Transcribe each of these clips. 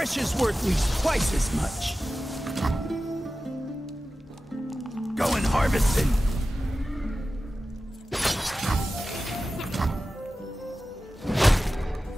flesh is worth at least twice as much. Going harvesting.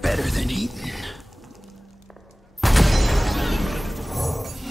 Better than eating.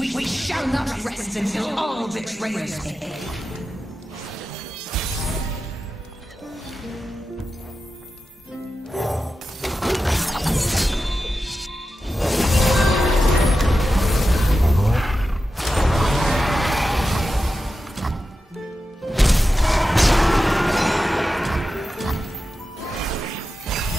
We, we shall not rest until all betrayers pay.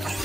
Yeah.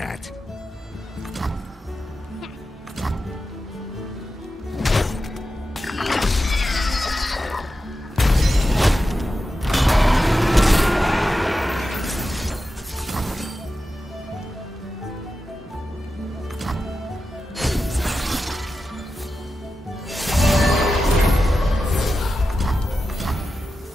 At?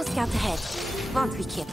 We'll scout ahead, won't we, Kip?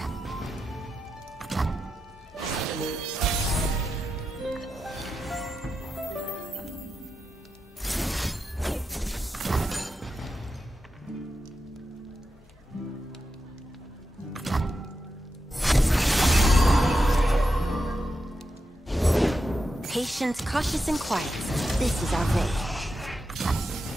Patient, cautious, and quiet. This is our way.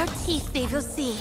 Our teeth they will see.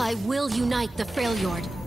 I will unite the Freljord.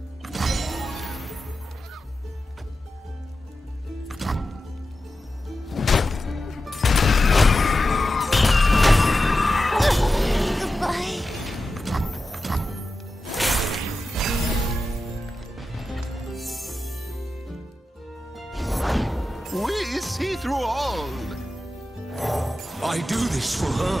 I do this for her.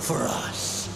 For us.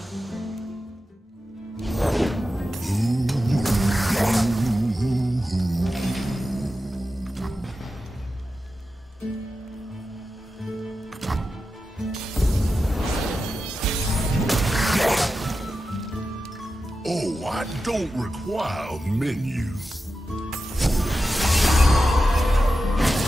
Oh, I don't require a menu.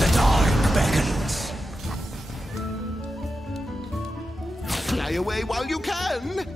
The dark beckons. Fly away while you can.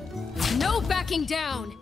No backing down!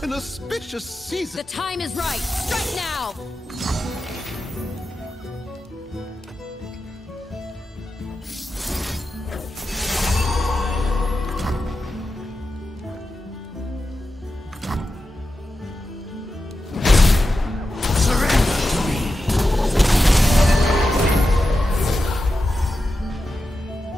An auspicious season. The time is right! Strike now!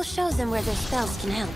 We will show them where their spells can help.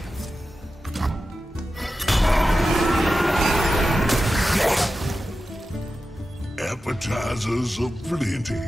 Appetizers aplenty.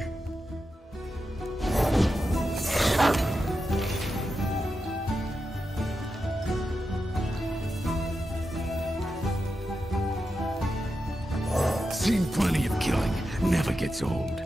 Seen plenty of killing. Never gets old.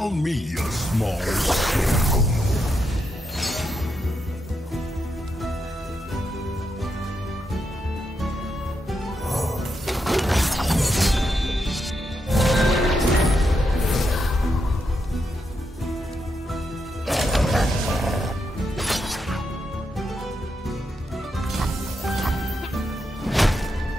Allow me a small sample.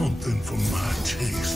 Something for my taste.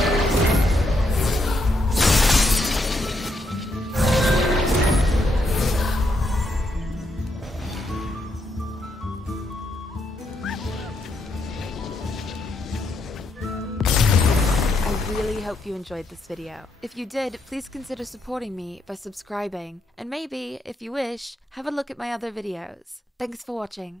Hope you enjoyed this video. If you did, please consider supporting me by subscribing, and maybe, if you wish, have a look at my other videos. Thanks for watching.